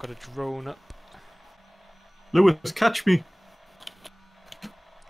got a drone up. Lewis, catch me!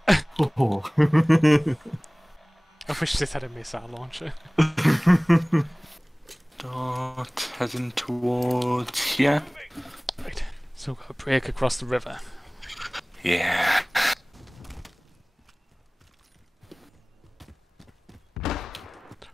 oh. I wish this had a missile launcher. Dot heading towards here. Right. So we've got a break across the river. Yeah.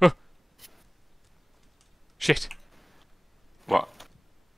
Oh. Shit.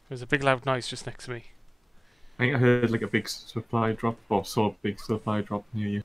What? There's a big loud noise just next to me. I think I heard like a big supply drop, or saw a big supply drop near you.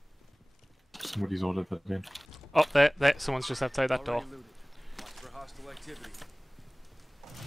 Somebody's ordered that in. Oh, there, there. Someone's just outside that door.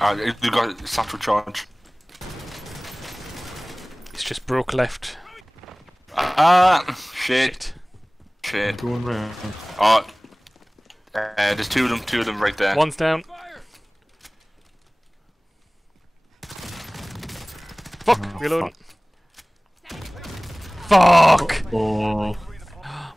Uh, you got satchel charge. It's just broke left. Ah, shit. Shit. Shit. Going round. Oh, uh, there's two of them, two of them right there. One's down. Fuck! Oh, Reloading. Fuck! Oh,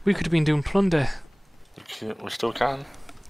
We could have been doing plunder. We still can.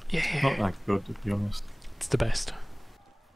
Yeah. not that good to be honest. It's the best.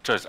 Just,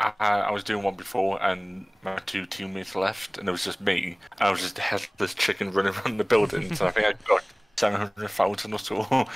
I, I was doing one before, and my two teammates left, and it was just me. I was just a headless chicken running around the building. so I think I got seven hundred thousand or so.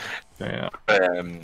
Yeah. Um,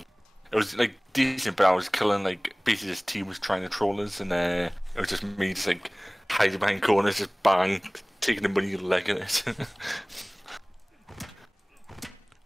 it was like decent, but I was killing like basically this team was trying to troll us, and uh, it was just me just like hiding behind corners, just bang, taking the money and legging it.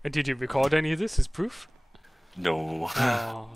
And did you record any of this as proof? no, Oh,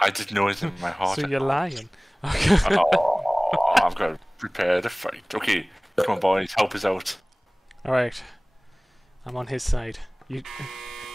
I just know it's in my heart. so you're lying. oh, I've got to prepare the fight. Okay, come on, boys, help us out. Alright. I'm on his side. You,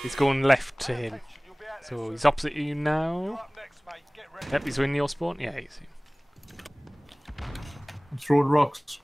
he's going left to him. So he's opposite you now. Yep, he's in your spawn. Yeah, he's I'm throwing rocks.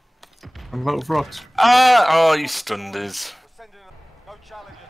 I'm out of rocks. Ah, oh, you stunned us.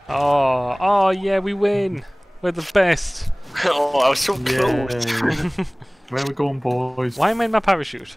Oh, oh yeah, we win. We're the best. Oh, I was so close. Where are we going, boys? Why am I in my parachute?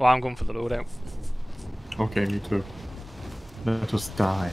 Well, I'm going for the loadout. Okay, me too. Let us die.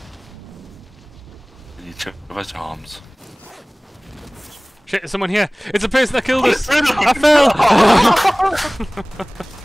Each of us arms. Shit, there's someone here. It's a person that killed us. I fell.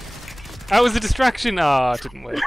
that was a distraction. Ah, it didn't work.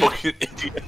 Fucking idiot.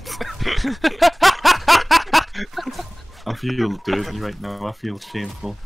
I feel dirty right now. I feel shameful.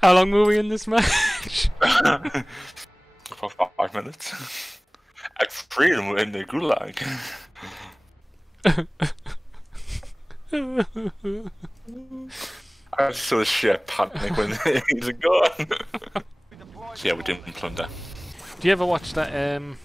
How long were we in this match? For five minutes. And three of them were in the gulag. I saw the shit panic when he's gone. so yeah, we're doing plunder. Do you ever watch that um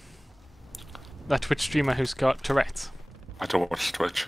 that Twitch streamer who's got Tourette's? I don't watch Twitch.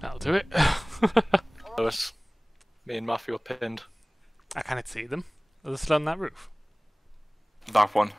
That'll do it. Lewis. Me and Matthew are pinned. I can't see them. Are they still on that roof? That one.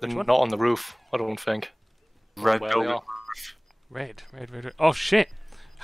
They're Which one? not on the roof, I don't think. Red building. Are. Red, red, red, red. Oh shit!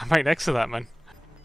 I'm right next to that man.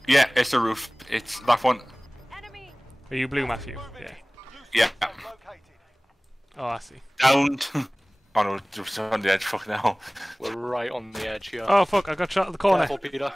Yeah, it's the roof. It's that one. Enemy. Are you blue, Matthew? Yeah. Yeah. Oh, I see. Down. oh no, it's on the edge. Fuck now. We're right on the edge here. Oh fuck! I got shot at the corner. Careful, Peter.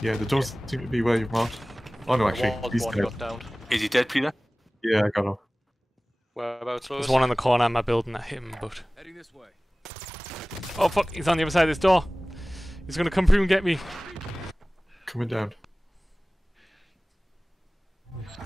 Yeah, there does seem to be where you've marked. Oh no, actually, he's dead. got down. Is he dead, Peter? Yeah, I got him. Whereabouts, Lewis? There's one in the corner of my building that hit him, but. Oh fuck! He's on the other side of this door. He's gonna come through and get me. Coming down.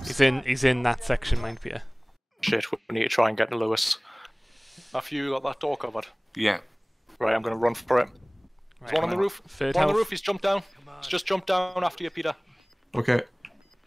He's in. He's in that section, mind Peter. Shit, we need to try and get to Lewis. Matthew, you got that door covered? Yeah. Right, I'm gonna run for it. Right, one on the roof. Third One on the roof, he's jumped down. He's just jumped down after you, Peter. Okay.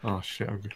Oh shit, I'm good.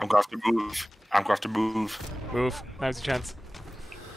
I'm gonna have to move. I'm gonna have to move. Move. Now's your chance.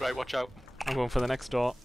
Right, watch out. I'm going for the next door.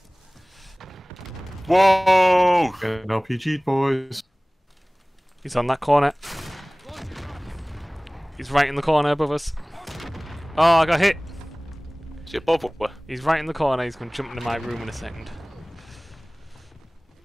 Whoa! Get an RPG, boys. He's on that corner. He's right in the corner above us. Oh, I got hit. Is he above us? He's right in the corner. He's going to jump into my room in a second.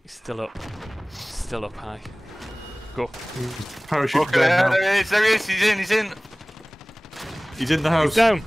He's still up. Still up high. Go. Parachute Okay, down there now. he is. There he is. He's in. He's in. He's in the house. He's down.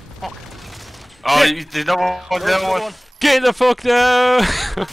Oh, he- there's no one. There's no one. Get the fuck down!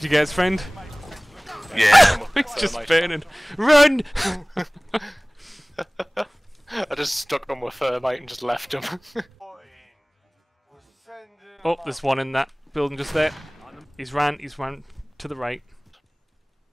Did you get his friend? Yeah. He's just Thermite. burning. Run! I just stuck him with thermite and just left him. Oh, there's one in that building just there. He's ran. He's ran to the right.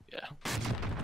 yeah.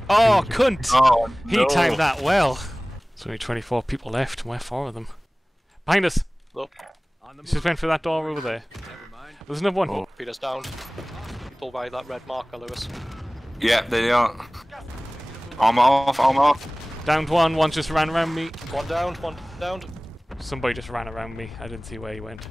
Oh, cunt! Oh, He no. timed that well. There's only 24 people left, and we're four of them. Behind us! Look, He's just went for that door over there. There's another one. Oh. Peter's down. People by that red marker, Lewis. Yeah, there they are. Armor off, armor off. Downed one, one just ran around me. One down, one down. Somebody just ran around me. I didn't see where he went.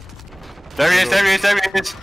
There he is, there he is, there he is.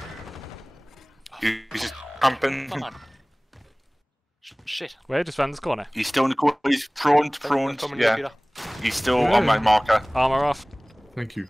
He- He's just camping. Come Shit. Where? Just round this corner. He's still in the corner. He's prone, They're prone. Yeah, he's still on my marker. Armor off. Thank you.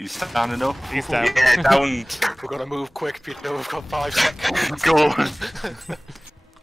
He's standing up. He's down. Yeah, down. We're gonna move quick, Peter. We've got five seconds. Go. Are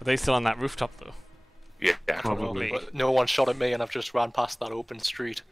they still on that rooftop though? Yeah. Probably. But no one shot at me, and I've just ran past that open street.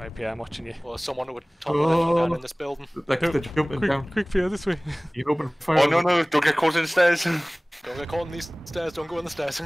Right, Pierre, I'm watching you. Or someone who would tunnel Oh. down in this building. Oh. Like they're jumping Quick, down. quick, Pierre, this way. You can open fire. Oh no no! Don't get caught in the stairs. Don't get caught in these stairs. Don't go in the stairs.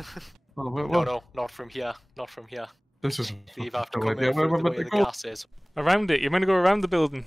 Oh, wait, no, no, not from here. Not from here. This is. Leave after no come idea in where through the meant way to the go. gas is. Around it. You're meant to go around the building.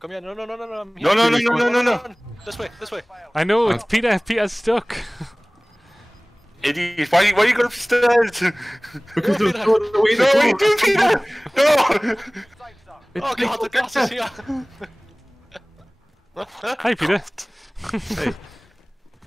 Come here. No, no, no, no, no. I'm No here. no no no no no no! This way. This way. I know, it's oh. Peter. Peter's stuck. Idiot! Why why you going up the stairs? Because there's Peter. no other way to No, go. you do, Peter! No! It's Oh god, the gas is here. Hi, Peter. Hey.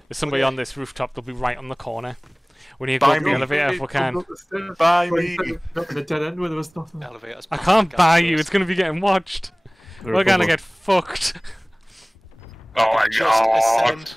There's somebody Okay. on this rooftop. They'll be right on the corner. We need to go Buy up the elevator if we can. Buy me. Not in a dead end where there was nothing. Elevators. I can't buy you. It's gonna be getting watched. They're We're gonna get fucked. Oh my Just god!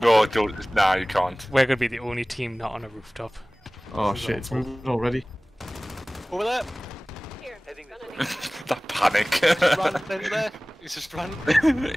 No, don't. Nah, you can't. We're gonna be the only team not on a rooftop. us. Oh shit, it's moving already. Over there. that panic. Ran into there. He's just ran.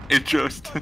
it just.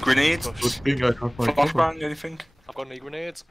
Grenades? Those big guys have like cover. Flashbang, anything? I've got any grenades.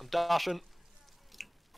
I'm dashing.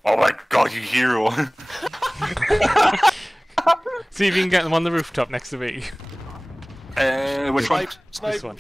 Oh my god, you hero! See if you can get them on the rooftop next to me. uh, which one? Sniped. This one.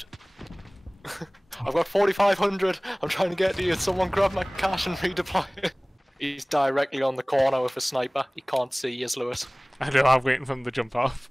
I've got 4,500. I'm trying to get to you. Someone grab my cash and redeploy it. He's directly on the corner with a sniper. He can't see you, Lewis. I know. I'm waiting for them to jump off.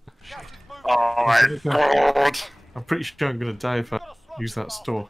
Oh my god! I'm pretty sure I'm gonna die if I use that store.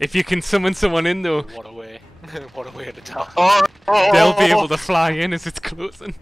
If you can summon someone in though, What a way. what a way to die. Oh, oh, they'll be able to fly in as it's closing.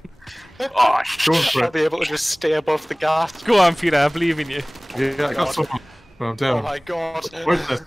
Oh, Go shit. for I'll be able to just stay above the gas. Go on, Peter. I believe in you. Yeah, I got someone. Well, I'm down. Oh my god. Where's this?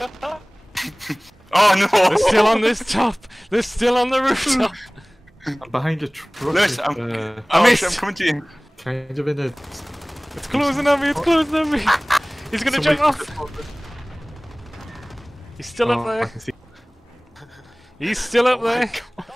Oh no! They're still on this top. They're still on the rooftop. I'm behind a truck. Lewis, I'm- uh, I Oh, missed. shit, I'm coming to you. kind of in a. It's closing on me. It's closing on me. He's gonna jump off. He's still Oh, up I there. can see. He's still up oh, there. I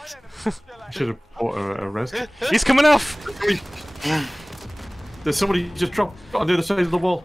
oh should have bought a, a res. He's coming off. There's somebody just dropped on the other side of the wall.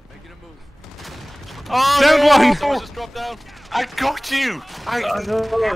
Oh, Down no! one. Someone just dropped down. I got you! I.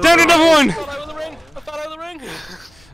Down another one. I fell out of the ring. I fell out of the ring.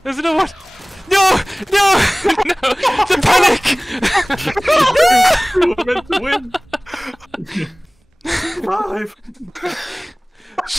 There's another one. No! No! no! The panic! We're meant to win. Five.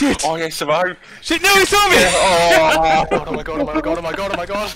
Shit! Oh, yeah, survive. Shit! No, he saw me! Oh, Oh my god, oh my god, oh my god, oh my god.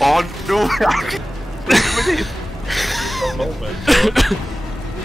oh no!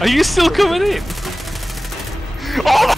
Are you still coming in? oh!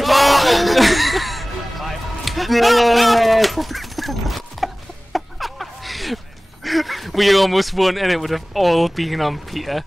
oh. We almost won, and it would have all been on Peter.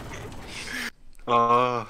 Oh. Uh.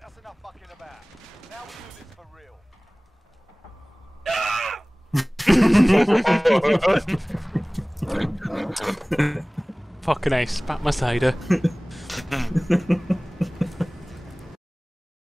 That's enough fucking about. Now we do this for real. Fucking I spat my cider.